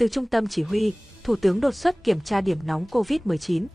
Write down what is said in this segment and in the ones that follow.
Từ Trung tâm Chỉ huy, Thủ tướng đột xuất kiểm tra điểm nóng COVID-19.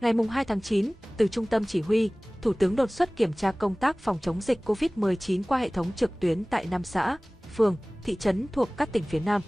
Ngày 2 tháng 9, từ Trung tâm Chỉ huy, Thủ tướng đột xuất kiểm tra công tác phòng chống dịch COVID-19 qua hệ thống trực tuyến tại 5 xã, phường, thị trấn thuộc các tỉnh phía Nam.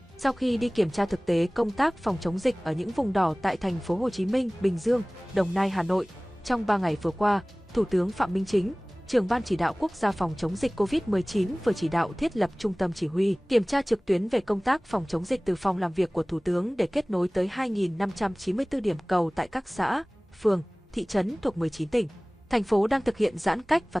Sau khi đi kiểm tra thực tế công tác phòng chống dịch ở những vùng đỏ tại thành phố Hồ Chí Minh, Bình Dương, Đồng Nai, Hà Nội, trong 3 ngày vừa qua, Thủ tướng Phạm Minh Chính, trưởng ban chỉ đạo quốc gia phòng chống dịch COVID-19 vừa chỉ đạo thiết lập trung tâm chỉ huy, kiểm tra trực tuyến về công tác phòng chống dịch từ phòng làm việc của Thủ tướng để kết nối tới 2.594 điểm cầu tại các xã, phường, thị trấn thuộc 19 tỉnh. Thành phố đang thực hiện giãn cách và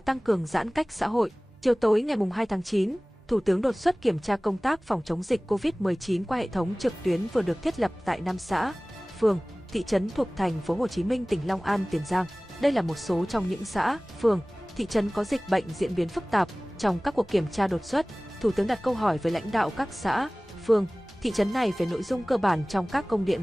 tăng cường giãn cách xã hội. Chiều tối ngày 2 tháng 9, Thủ tướng đột xuất kiểm tra công tác phòng chống dịch COVID-19 qua hệ thống trực tuyến vừa được thiết lập tại 5 xã, phường, thị trấn thuộc thành phố Hồ Chí Minh, tỉnh Long An, Tiền Giang. Đây là một số trong những xã, phường, thị trấn có dịch bệnh diễn biến phức tạp. Trong các cuộc kiểm tra đột xuất, Thủ tướng đặt câu hỏi với lãnh đạo các xã, phường, thị trấn này về nội dung cơ bản trong các công điện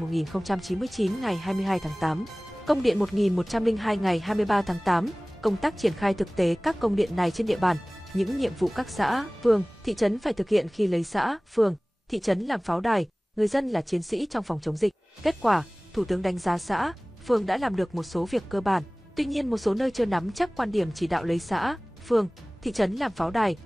1099 ngày 22 tháng 8, công điện 1102 ngày 23 tháng 8, công tác triển khai thực tế các công điện này trên địa bàn, những nhiệm vụ các xã, phường, thị trấn phải thực hiện khi lấy xã, phường, thị trấn làm pháo đài, người dân là chiến sĩ trong phòng chống dịch. Kết quả, Thủ tướng đánh giá xã, phường đã làm được một số việc cơ bản, Tuy nhiên một số nơi chưa nắm chắc quan điểm chỉ đạo lấy xã, phường, thị trấn làm pháo đài,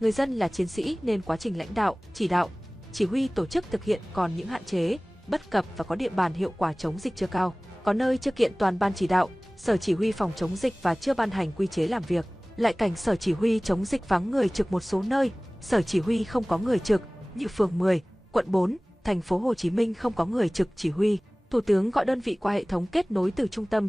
người dân là chiến sĩ nên quá trình lãnh đạo, chỉ đạo, chỉ huy tổ chức thực hiện còn những hạn chế, bất cập và có địa bàn hiệu quả chống dịch chưa cao. Có nơi chưa kiện toàn ban chỉ đạo, sở chỉ huy phòng chống dịch và chưa ban hành quy chế làm việc. Lại cảnh sở chỉ huy chống dịch vắng người trực một số nơi, sở chỉ huy không có người trực, như phường 10, quận 4, thành phố Hồ Chí Minh không có người trực chỉ huy. Thủ tướng gọi đơn vị qua hệ thống kết nối từ trung tâm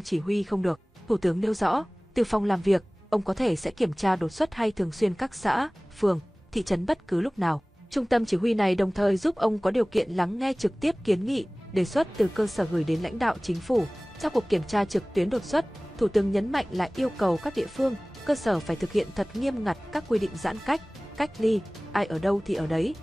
chỉ huy không được. Thủ tướng nêu rõ, từ phòng làm việc, ông có thể sẽ kiểm tra đột xuất hay thường xuyên các xã, phường, thị trấn bất cứ lúc nào. Trung tâm chỉ huy này đồng thời giúp ông có điều kiện lắng nghe trực tiếp kiến nghị, đề xuất từ cơ sở gửi đến lãnh đạo chính phủ. Trong cuộc kiểm tra trực tuyến đột xuất, Thủ tướng nhấn mạnh lại yêu cầu các địa phương, cơ sở phải thực hiện thật nghiêm ngặt các quy định giãn cách, cách ly, ai ở đâu thì ở đấy,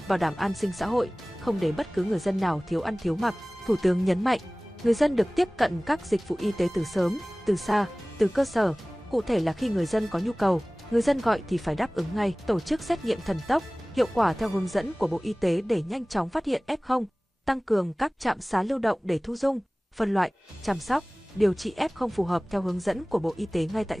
bảo đảm an sinh xã hội, không để bất cứ người dân nào thiếu ăn thiếu mặc. Thủ tướng nhấn mạnh, người dân được tiếp cận các dịch vụ y tế từ sớm, từ xa, từ cơ sở. Cụ thể là khi người dân có nhu cầu, người dân gọi thì phải đáp ứng ngay, tổ chức xét nghiệm thần tốc, hiệu quả theo hướng dẫn của Bộ Y tế để nhanh chóng phát hiện F0, tăng cường các trạm xá lưu động để thu dung, phân loại, chăm sóc, điều trị F0 phù hợp theo hướng dẫn của Bộ Y tế ngay tại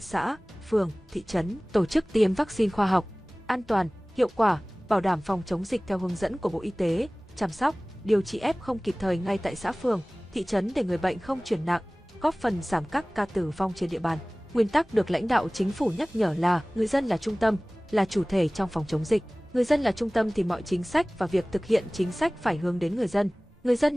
xã, phường, thị trấn, tổ chức tiêm vaccine khoa học, an toàn, hiệu quả, bảo đảm phòng chống dịch theo hướng dẫn của Bộ Y tế, chăm sóc, điều trị F không kịp thời ngay tại xã phường, thị trấn để người bệnh không chuyển nặng, góp phần giảm các ca tử vong trên địa bàn. Nguyên tắc được lãnh đạo chính phủ nhắc nhở là người dân là trung tâm, là chủ thể trong phòng chống dịch. Người dân là trung tâm thì mọi chính sách và việc thực hiện chính sách phải hướng đến người dân. Người dân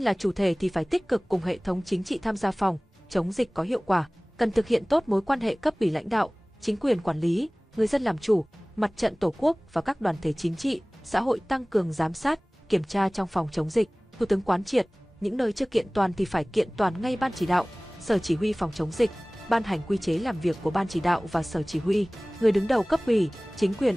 là chủ thể thì phải tích cực cùng hệ thống chính trị tham gia phòng chống dịch có hiệu quả, cần thực hiện tốt mối quan hệ cấp ủy lãnh đạo, chính quyền quản lý, người dân làm chủ, mặt trận tổ quốc và các đoàn thể chính trị, xã hội tăng cường giám sát, kiểm tra trong phòng chống dịch. Thủ tướng quán triệt, những nơi chưa kiện toàn thì phải kiện toàn ngay ban chỉ đạo, sở chỉ huy phòng chống dịch, ban hành quy chế làm việc của ban chỉ đạo và sở chỉ huy, người đứng đầu cấp ủy, chính quyền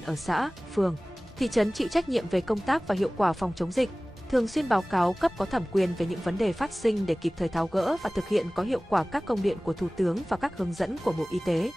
ở xã, phường, thị trấn chịu trách nhiệm về công tác và hiệu quả phòng chống dịch, thường xuyên báo cáo cấp có thẩm quyền về những vấn đề phát sinh để kịp thời tháo gỡ và thực hiện có hiệu quả các công điện của Thủ tướng và các hướng dẫn của Bộ Y tế.